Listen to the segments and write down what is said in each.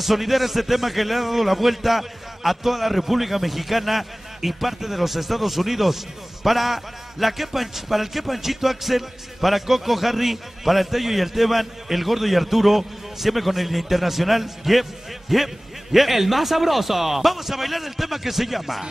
sonidera este tema que le ha dado la vuelta a toda la República Mexicana y parte de los Estados Unidos. Para, la que Panch- para el que Panchito Axel, para Coco Harry, para el Tello y el Teban, el Gordo y Arturo, siempre con el internacional. Yep, yep, yep. El más sabroso. Vamos a bailar el tema que se llama.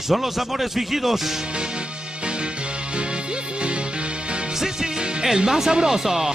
Son los amores fingidos. El más sabroso.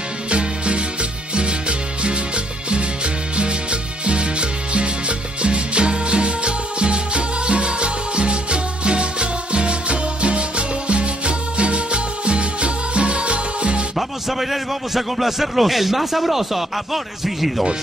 Vamos a bailar y vamos a complacerlos. El más sabroso. Amores fingidos.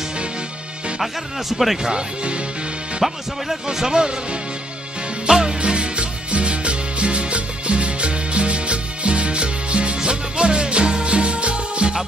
Agarren a su pareja. Vamos a bailar con sabor.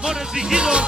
Fingidos.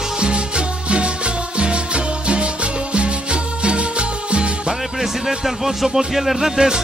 Para el presidente Alfonso Montiel Hernández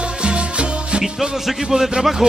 y todo su equipo de trabajo.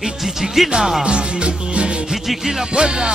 Y Chichiquila. Chichiquila Puebla.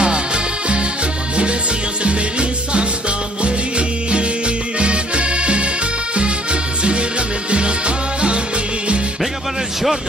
Venga para el short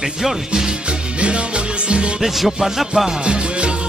de George. de Chopanapa,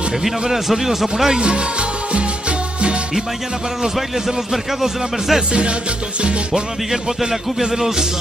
que vino a ver el sonido Samurai. Y mañana para los bailes de los mercados de la Merced. Por Miguel ponte la cumbia de los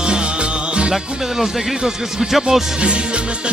la cumbia de los negritos que escuchamos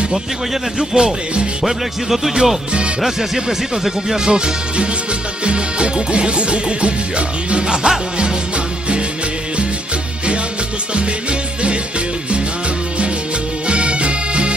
contigo allá en el grupo. Puebla éxito tuyo. Gracias, 100 besitos de cumbiazos. nos Ajá.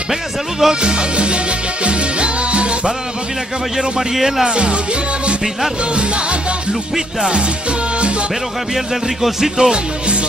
Venga, saludos. Para la familia Caballero Mariela, Pilar, Lupita, Vero Javier del Riconcito.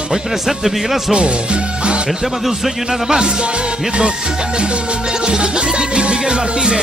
Hoy presente, Miguelazo. El tema de un sueño y nada más. Vientos. Miguel Martínez.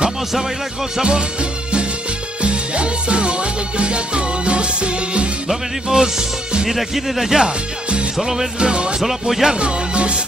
Vamos a bailar con sabor. Venimos ni de aquí ni de allá. Solo, ven, solo apoyar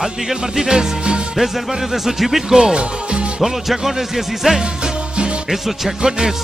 al Miguel Martínez desde el barrio de Xochimilco. Con los chacones 16. Esos chacones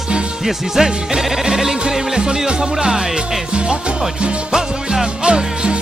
16. El, el increíble sonido samurai. Es otro rollo. Vamos a bailar hoy.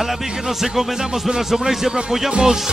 A la que nos encomendamos, pero al Samurai siempre apoyamos.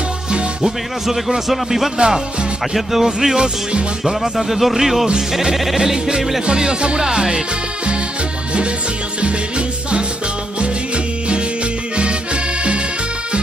Un migrazo de corazón a mi banda. Allá de Dos Ríos. Toda la banda de Dos Ríos. El, el increíble sonido samurai.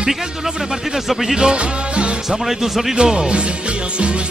Miguel, tu nombre, Martínez, tu apellido. Samurai, tu sonido.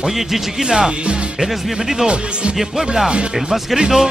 Oye, Chichiquila, eres bienvenido. Y en Puebla, el más querido.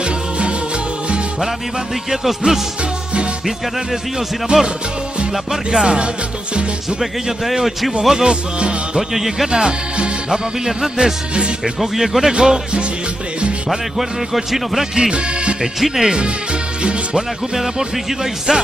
Para mi banda Inquietos Plus. Mis canales Niños Sin Amor. La Parca. Su pequeño Teo Chivo Godo. Toño Yengana. La familia Hernández. El Coco y el Conejo. Para el cuerno el cochino Frankie. El Chine. Con la cumbia de amor fingido ahí está.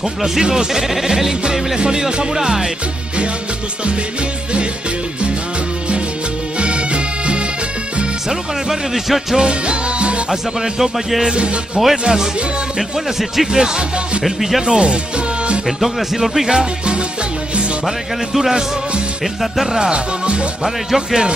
Complacidos. El, el increíble sonido samurai. Salud para el barrio 18. Hasta para el Toma y el Moedas. El Buenas y Chicles. El Villano. El Douglas y la Hormiga. Para el Calenturas. El Natarra. Para el Joker.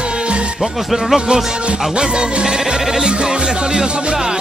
Pocos pero locos. A huevo. El, el increíble sonido samurai.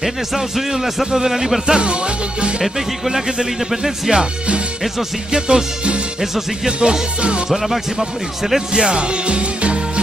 En Estados Unidos la Estatua de la Libertad. En México el Ángel de la Independencia. Esos inquietos. Esos inquietos son la máxima excelencia.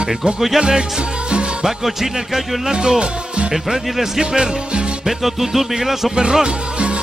El Coco y Alex. Paco China, el Cayo, el Lando. El Freddy, el Skipper. Beto Tutún, Miguelazo Perrón.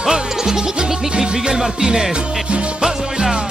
¡Ay! Mi- mi- Miguel Martínez. ¡Vas a bailar!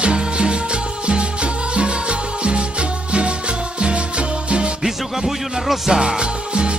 Dice un capullo una rosa.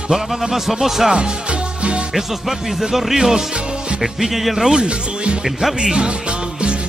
Toda la banda más famosa. Esos papis de dos ríos. El Piña y el Raúl. El Gaby.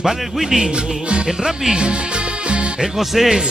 Vale el Winnie. El Rami. El José.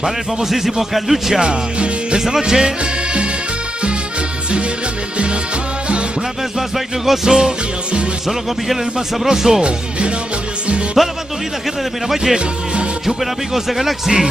Vale el famosísimo Calucha. Esta noche. Una vez más bailo y gozo. Solo con Miguel el más sabroso. Toda la banda gente de Miravalle. Chupen amigos de Galaxy.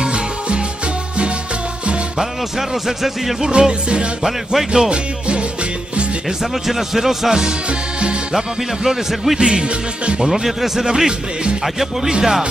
Para los carros, el Ceci y el burro. Para el Jueito. Esta noche Las Ferozas, la familia Flores, el Witty, Colonia 13 de abril, allá Pueblita.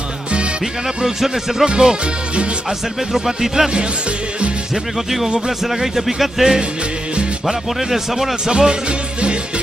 Vigan producciones El Roco, hasta el Metro Pantitlán. Siempre contigo complace la gaita picante para poner el sabor al sabor.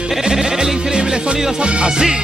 El increíble sonido. Así.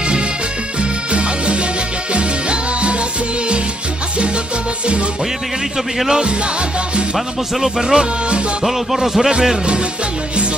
Oye, Miguelito, Miguelón, mandamos un saludo perrón. Todos los morros forever.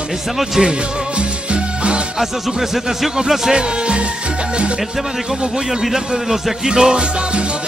Esta noche, hasta su presentación complace el tema de cómo voy a olvidarte de los de Aquino.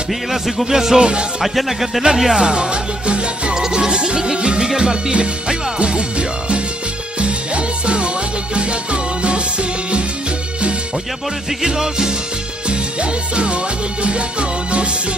Miguelazo y Cumbiazo, allá en la Candelaria. Miguel Martínez. Ahí va. Oye, amores chiquitos. Eres solo alguien que ya conocí.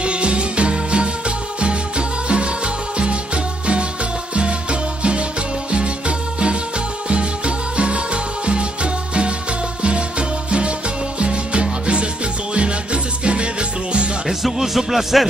Es un gusto, un placer.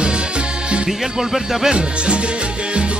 Miguel, volverte a ver.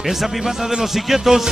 Esa mi banda de los inquietos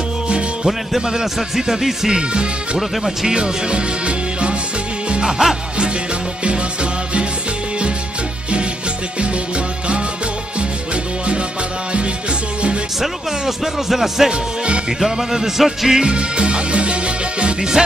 con el tema de la salsita Dizzy. Puro tema chido. vivir así, Ajá. Salud para los perros de la C y toda la banda de Sochi. Dice.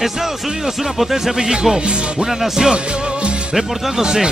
Estados Unidos, una potencia, México, una nación. Reportándose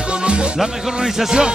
la mejor organización.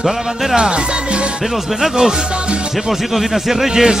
Toda la bandera de los venados. 100% Dinastía Reyes.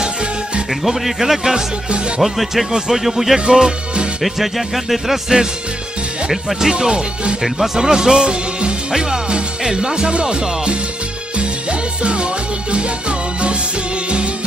El Gobre y Calacas. Osme Checos, Pollo Muñeco. Echayacán de Trastes. El Pachito. El más sabroso. Ahí va. El más sabroso. Eres solo alguien que ya conocí.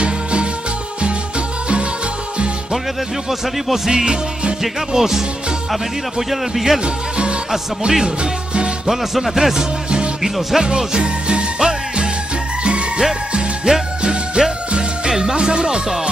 Volga del Triunfo salimos y llegamos a venir a apoyar al Miguel hasta morir. Toda la zona 3 y los cerros. ¡Ay! ¡Yep! ¡Yep! ¡Yep! El más sabroso.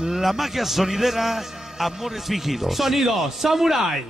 La magia sonidera, amores fingidos. Sonido Samurai.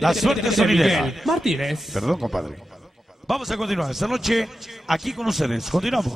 La suerte De sonidera. Miguel Martínez. Perdón, compadre. Vamos a continuar esta noche aquí con ustedes. Continuamos.